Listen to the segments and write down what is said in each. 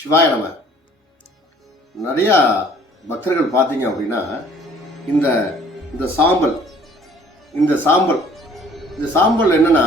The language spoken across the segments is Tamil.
சிவாய நம. நிறையா பக்தர்கள் பார்த்தீங்க அப்படின்னா இந்த இந்த சாம்பல் இந்த சாம்பல் இந்த சாம்பல் என்னன்னா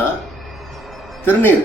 திருநீர்.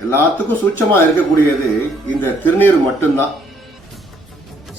எல்லாத்துக்கும் சூட்சமா இருக்கக்கூடியது இந்த திருநீர் மட்டும்தான்.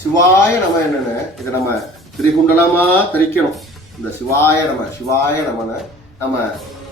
சிவாய நம என்னென்ன இதை நம்ம திரிகுண்டலமாக தரிக்கணும். இந்த சிவாய நம சிவாய நமனை நம்ம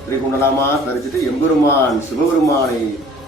திரிகுண்டலமாக தரிச்சிட்டு எம்பெருமான் சிவபெருமானை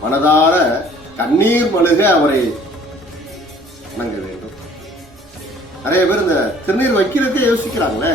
மனதார கண்ணீர் மழுக அவரை வணங்க வேண்டும். நிறைய பேர் இந்த திருநீர் வைக்கிறதே யோசிக்கிறாங்களே.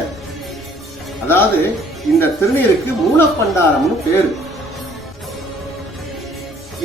அதாவது இந்த திருநீருக்கு மூலப்பண்டாரம்னு பேரு.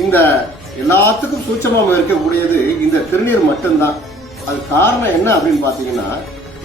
இந்த எல்லாத்துக்கும் சூட்சமா இருக்கக்கூடியது இந்த திருநீர் மட்டும்தான். அது காரணம் என்ன அப்படின்னு பாத்தீங்கன்னா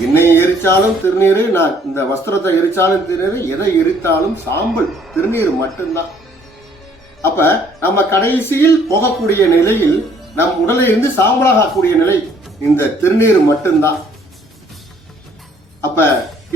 என்னை எரிச்சாலும் திருநீர் நான் இந்த வஸ்திரத்தை எரிச்சாலும் திருநீர் எதை எரித்தாலும் சாம்பல் திருநீர் மட்டும்தான். அப்ப நம்ம கடைசியில் போகக்கூடிய நிலையில் நம் உடலை இருந்து சாம்பலாகக்கூடிய நிலை இந்த திருநீர் மட்டும்தான். அப்ப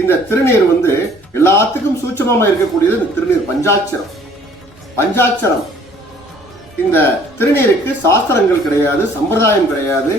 இந்த திருநீர் வந்து எல்லாத்துக்கும் சூட்சமமா இருக்கக்கூடியது இந்த திருநீர் பஞ்சாட்சரம். பஞ்சாட்சரம். இந்த திருநீருக்கு சாஸ்திரங்கள் கிடையாது சம்பிரதாயம் கிடையாது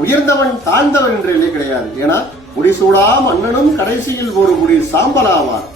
உயர்ந்தவன் தாழ்ந்தவன் என்ற நிலை கிடையாது. ஏன்னா முடிசூடா மன்னனும் கடைசியில் ஒரு முடி சாம்பலாவார்